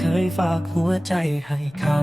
เคยฝากหัวใจให้เขา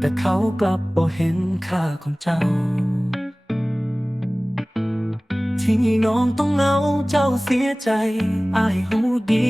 แต่เขากลับบ่เห็นค่าของเจ้า ที่น้องต้องเหงาเจ้าเสียใจอายหูดี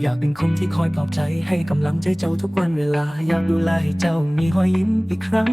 อยากเป็นคนที่คอยปลอบใจให้กำลังใจเจ้าทุกวันเวลา อยากดูแลให้เจ้ามีรอยยิ้มอีกครั้ง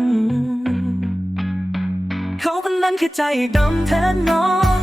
เขาคนนั้นคือใจดำแทนน้อง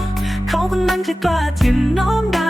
เขาคนนั้นคือกล้าที่น้องได้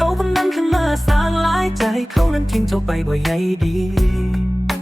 เขาคนนั้นคือมาสร้างหลายใจ เขานั้นทิ้งเจ้าไปบ่ใยดี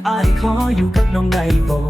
อายขออยู่กับน้องได้บ่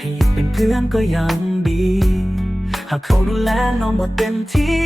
ให้เป็นเพื่อนก็ยังดี หากเขาดูแลน้องบ่เต็มที่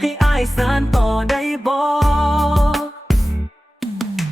ให้อายสานต่อได้บ่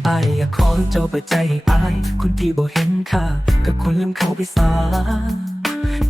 อายอยากขอเจ้าเปิดใจให้อายคนที่บ่เห็นค่ากับคนลืมเขาไปซะ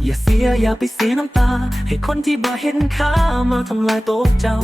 อย่าเสียอย่าไปเสียน้ำตา ให้คนที่บ่เห็นค่ามาทำลายโต๊ะเจ้า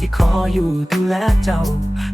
สิขออยู่ดูแลเจ้า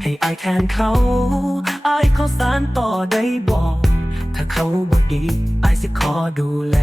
ให้อายแทนเขา อายเขอสานต่อได้บอก ถ้าเขาบ่ดีอายสิขอดูแล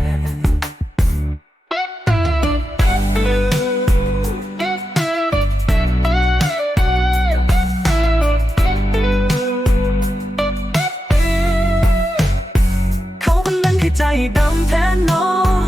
เขาคนนั้นคือใจดำแทนน้อง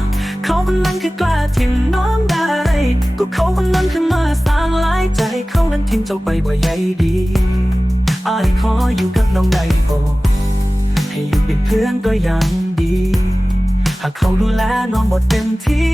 เขาคนนั้นคือกล้าทิ้งน้อง ก็เขาคนนั้นคือมาสร้างหลายใจเขานั้นทิ้งเจ้าไปบ่ใยดีอายขออยู่กับน้องได้บ่ให้อยู่เป็นเพื่อนก็ยังดี หากเขาดูแลน้องบ่เต็มที่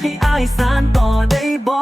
ให้อายสานต่อได้บ่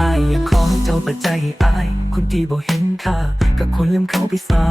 อายอยากขอเจ้าเปิดใจอายคนที่บ่เห็นค่ากับคนลืมเขาไปซะ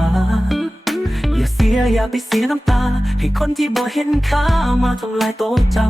อย่าเสียอย่าไปเสียน้ำตา ให้คนที่บ่เห็นค่ามาทำลายโต๊ะเจ้า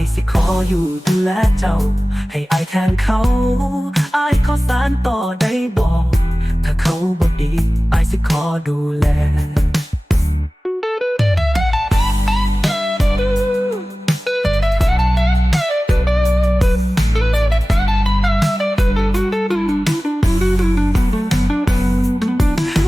ายสิขออยู่ดูแลเจ้า ให้อายแทนเขาอายขอสานต่อได้บอก ถ้าเขาบ่ดีอายสิขอดูแล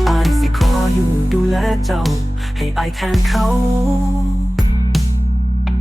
อายสิขออยู่ดูแลเจ้า ให้อายแทนเขา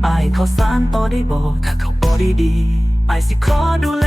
อายขอสารต่อได้บอกถ้าเขาบอดีดีไอายสิขอดูแล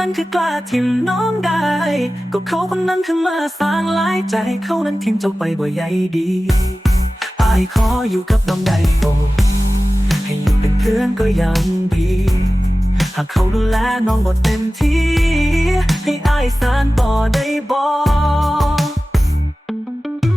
นั้นคือกล้าทิมน้องได้ ก็เขาคนนั้นคือมาสร้างหลายใจเขานั้นทิ้งเจ้าไปบ่ใยดีอายขออยู่กับน้องได้บ่ให้อยู่เป็นเพื่อนก็ยังดี หากเขาดูแลน้องบ่เต็มที่ ให้อายสานต่อได้บ่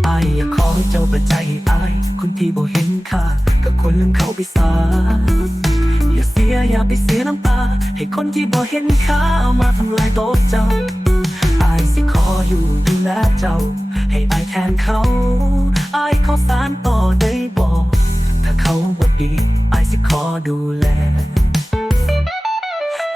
อายอยากขอให้เจ้าเปิดใจให้อายคนที่บ่เห็นค่ากับคนลืมเขาไปซะอย่า คนที่บ่เห็นค่ามาทำลายโต๊ะเจ้าอายสิขออยู่ดูแลเจ้า ให้อายแทนเขาอายขอสานต่อได้บอกถ้าเขาบ่ดีอายสิขอดูแล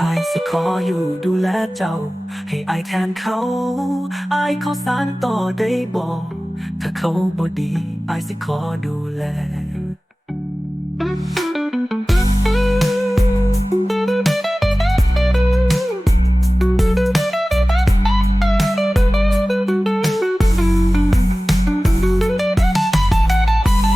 อายสิขออยู่ดูแลเจ้า ให้อายแทนเขาอายขอสานต่อได้บอกถ้าเขาบ่ดีอายสิขอดูแล